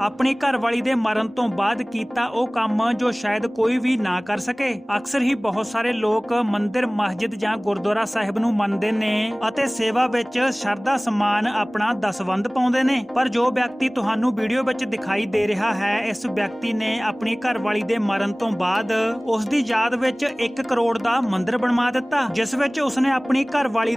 ਆਪਣੀ ਘਰਵਾਲੀ ਦੇ ਮਰਨ ਤੋਂ ਬਾਅਦ ਕੀਤਾ ਉਹ ਕੰਮ, ਜੋ ਸ਼ਾਇਦ ਕੋਈ ਵੀ ਨਾ ਕਰ ਸਕੇ। ਅਕਸਰ ਹੀ ਬਹੁਤ ਸਾਰੇ ਲੋਕ ਮੰਦਿਰ, ਮਸਜਿਦ ਜਾਂ ਗੁਰਦੁਆਰਾ ਸਾਹਿਬ ਨੂੰ ਮੰਨਦੇ ਨੇ ਅਤੇ ਸੇਵਾ ਵਿੱਚ ਸ਼ਰਧਾ ਸਮਾਨ ਆਪਣਾ ਦਸਵੰਧ ਪਾਉਂਦੇ ਨੇ। ਪਰ ਜੋ ਵਿਅਕਤੀ ਤੁਹਾਨੂੰ ਵੀਡੀਓ ਵਿੱਚ ਦਿਖਾਈ ਦੇ ਰਿਹਾ ਹੈ, ਇਸ ਵਿਅਕਤੀ ਨੇ ਆਪਣੀ ਘਰਵਾਲੀ ਦੇ ਮਰਨ ਤੋਂ ਬਾਅਦ ਉਸ ਦੀ ਯਾਦ ਵਿੱਚ 1 ਕਰੋੜ ਦਾ ਮੰਦਿਰ ਬਣਵਾ ਦਿੱਤਾ, ਜਿਸ ਵਿੱਚ ਉਸਨੇ ਆਪਣੀ ਘਰਵਾਲੀ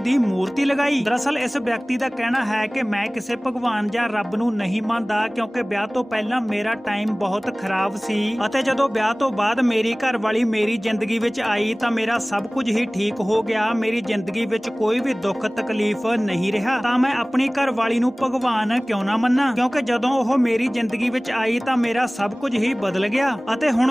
ਦੀ ਮੂਰਤੀ ਲਗਾਈ। ਦਰਅਸਲ ਇਸ ਵਿਅਕਤੀ ਦਾ ਕਹਿਣਾ ਹੈ ਕਿ ਮੈਂ ਕਿਸੇ ਭਗਵਾਨ ਜਾਂ ਰੱਬ ਨੂੰ ਨਹੀਂ ਮੰਨਦਾ, ਕਿਉਂਕਿ ਵਿਆਹ ਤੋਂ ਪਹਿਲਾਂ ਮੇਰਾ ਟਾਈਮ ਬਹੁਤ ਖਰਾਬ ਸੀ ਅਤੇ ਜਦੋਂ ਵਿਆਹ ਤੋਂ ਬਾਅਦ ਮੇਰੀ ਘਰਵਾਲੀ ਮੇਰੀ ਜ਼ਿੰਦਗੀ ਵਿੱਚ ਆਈ ਤਾਂ ਮੇਰਾ ਸਭ ਕੁਝ ਹੀ ਠੀਕ ਹੋ ਗਿਆ। ਮੇਰੀ ਜ਼ਿੰਦਗੀ ਵਿੱਚ ਕੋਈ ਵੀ ਦੁੱਖ ਤਕਲੀਫ ਨਹੀਂ ਰਿਹਾ। ਤਾਂ ਮੈਂ ਆਪਣੀ ਘਰਵਾਲੀ ਨੂੰ ਭਗਵਾਨ ਕਿਉਂ ਨਾ ਮੰਨਾਂ? ਕਿਉਂਕਿ ਜਦੋਂ ਉਹ ਮੇਰੀ ਜ਼ਿੰਦਗੀ ਵਿੱਚ ਆਈ ਤਾਂ ਮੇਰਾ ਸਭ ਕੁਝ ਹੀ ਬਦਲ ਗਿਆ। ਅਤੇ ਹੁਣ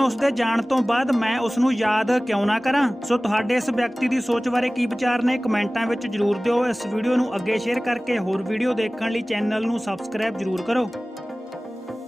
ਉਸ ਦੇ ਜਾਣ ਤੋਂ ਬਾਅਦ ਮੈਂ ਉਸ ਨੂੰ ਯਾਦ ਕਿਉਂ ਨਾ ਕਰਾਂ? ਸੋ ਤੁਹਾਡੇ ਇਸ ਵਿਅਕਤੀ ਦੀ ਸੋਚ ਬਾਰੇ ਕੀ ਵਿਚਾਰ ਨੇ? ਕਮੈਂਟਾਂ ਵਿੱਚ ਜਰੂਰ ਦਿਓ। ਇਸ ਵੀਡੀਓ ਨੂੰ ਅੱਗੇ ਸ਼ੇਅਰ ਕਰਕੇ ਹੋਰ ਵੀਡੀਓ ਦੇਖਣ ਲਈ ਚੈਨਲ ਨੂੰ ਸਬਸਕ੍ਰਾਈਬ ਜਰੂਰ ਕਰੋ।